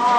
ก็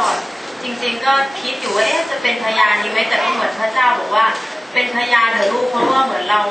จริง ๆ ก็คิดอยู่ว่าเอ๊ะจะเป็นพยานดีไหมแต่ก็เหมือนพระเจ้าบอกว่า เป็นพยานเถอะลูกเพราะว่าเหมือนเรา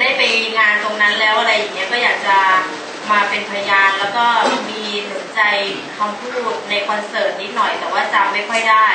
ได้ไปงานตรงนั้นแล้วอะไรอย่างเงี้ยก็อยากจะมาเป็นพยานแล้วก็มีหนุนใจคำพูดในคอนเสิร์ตนิดหน่อย แต่ว่าจำไม่ค่อยได้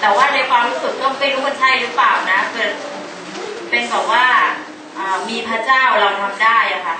แต่ว่าในความรู้สึกก็ไม่รู้มันใช่หรือเปล่านะเป็นเป็นแบบว่ามีพระเจ้าเราทำได้อะค่ะ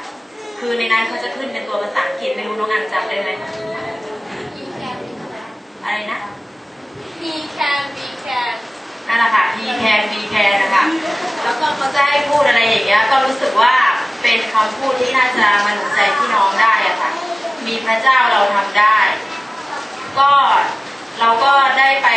คือในนั้นเขาจะขึ้นเป็นตัวภาษาอังกฤษไม่รู้น้องอันจำได้ไหม อะไรนะ He can be can นั่นแหละค่ะ he can be can นะคะแล้วก็เขาจะให้พูดอะไรอย่างเงี้ยก็รู้สึกว่าเป็นคำพูดที่น่าจะมาหนุนใจพี่น้องได้อะค่ะ มีพระเจ้าเราทำได้ ก็เราก็ได้ไป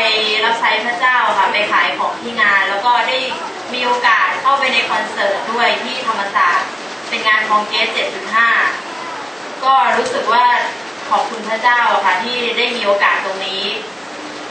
รับใช้พระเจ้าค่ะไปขายของที่งาน แล้วก็ได้มีโอกาสเข้าไปในคอนเสิร์ตด้วยที่ธรรมศาสตร์เป็นงานคองเกส7.5 ก็รู้สึกว่า ขอบคุณพระเจ้าค่ะที่ได้มีโอกาสตรงนี้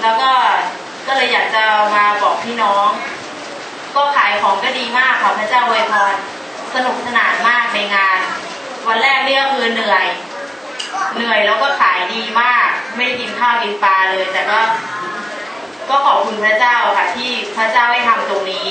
แล้วก็ก็เลยอยากจะมาบอกพี่น้อง ก็ขายของก็ดีมากค่ะพระเจ้าอวยพรสนุกสนานมากในงาน วันแรกเนี่ยก็คือเหนื่อย เหนื่อยแล้วก็ขายดีมาก ไม่ได้กินข้าวกินปลาเลย แต่ก็ก็ขอบคุณพระเจ้าค่ะที่พระเจ้าให้ทำตรงนี้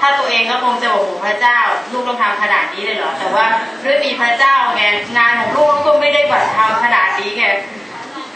ถ้าตัวเองก็คงจะบอกโอ้พระเจ้า ลูกต้องทำขนาดนี้เลยเหรอแต่ว่าด้วยมีพระเจ้าไงงานของลูกก็ไม่ได้แบบทำขนาดนี้ไง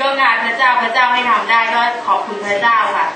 ก็งาน พระเจ้าให้ทำได้ก็ขอบคุณพระเจ้าค่ะ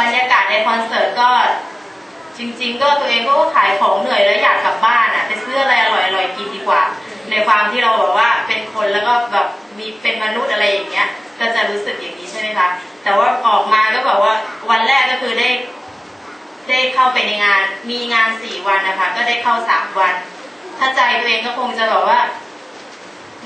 บรรยากาศในคอนเสิร์ตก็ จริง ๆ ก็ตัวเองก็ขายของเหนื่อยแล้วอยากกลับบ้านอะไปซื้ออะไรอร่อยๆกินดีกว่า ในความที่เราแบบว่าเป็นคนแล้วก็แบบมีเป็นมนุษย์อะไรอย่างเงี้ย ก็จะรู้สึกอย่างนี้ใช่ไหมคะแต่ว่าออกมาก็แบบว่าวันแรกก็คือได้ ได้เข้าไปในงาน มีงานสี่วันนะคะ ก็ได้เข้าสามวัน ถ้าใจตัวเองก็คงจะแบบว่า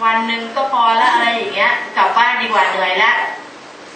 วันหนึ่งก็พอแล้วอะไรอย่างเงี้ยกลับบ้านดีกว่าเหนื่อยแล้ว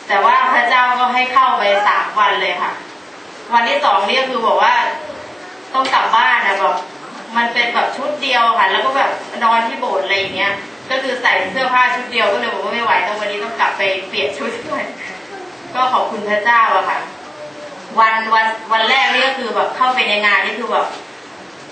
แต่ว่าพระเจ้าก็ให้เข้าไปสามวันเลยค่ะ วันที่สองนี่ก็คือบอกว่าต้องกลับบ้านนะบอกมันเป็นแบบชุดเดียวค่ะ แล้วก็แบบนอนที่โบสถ์อะไรอย่างเงี้ย ก็คือใส่เสื้อผ้าชุดเดียวก็เลยบอกว่าไม่ไหวต้องวันนี้ต้องกลับไปเปลี่ยนชุดด้วยก็ขอบคุณพระเจ้าอะค่ะ วันวันวันแรกนี่ก็คือแบบเข้าไปในงานนี่คือแบบ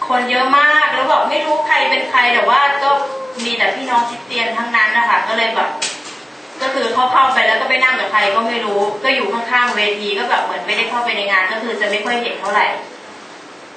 คนเยอะมากแล้วแบบไม่รู้ใครเป็นใครแต่ว่าก็มีแต่พี่น้องคริสเตียนทั้งนั้นนะคะก็เลยแบบ คือเขาเข้าไปแล้วก็ไปนั่งกับใครก็ไม่รู้ ก็อยู่ข้างๆเวทีก็แบบเหมือนไม่ได้เข้าไปในงาน ก็คือจะไม่ค่อยเห็นเท่าไหร่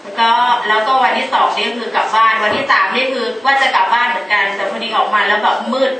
แล้วก็แล้วก็วันที่สองนี่คือกลับบ้านวันที่สามนี่คือว่าจะกลับบ้านเหมือนกัน แต่พอดีออกมาแล้วแบบมืด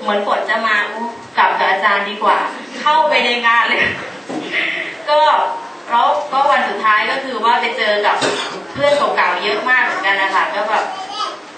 เหมือนฝนจะมากลับกับอาจารย์ดีกว่า เข้าไปในงานเลย ก็แล้วก็วันสุดท้ายก็คือว่าไปเจอกับเพื่อนเก่าๆเยอะมากเหมือนกันนะคะก็แบบ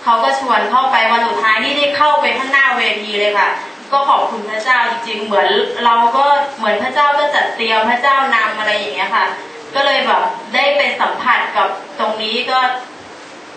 เขาก็ชวนเข้าไปวันสุดท้ายนี่ได้เข้าไปข้างหน้าเวทีเลยค่ะ ก็ขอบคุณพระเจ้าจริงๆ เหมือนเราก็เหมือนพระเจ้าก็จัดเตรียมพระเจ้านำอะไรอย่างเงี้ยค่ะ ก็เลยแบบได้ไปสัมผัสกับตรงนี้ก็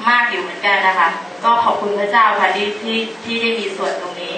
มากอยู่เหมือนกันนะคะ ก็ขอบคุณพระเจ้าค่ะที่ที่ที่ได้มีส่วนตรงนี้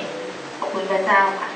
ขอบคุณพระเจ้าค่ะ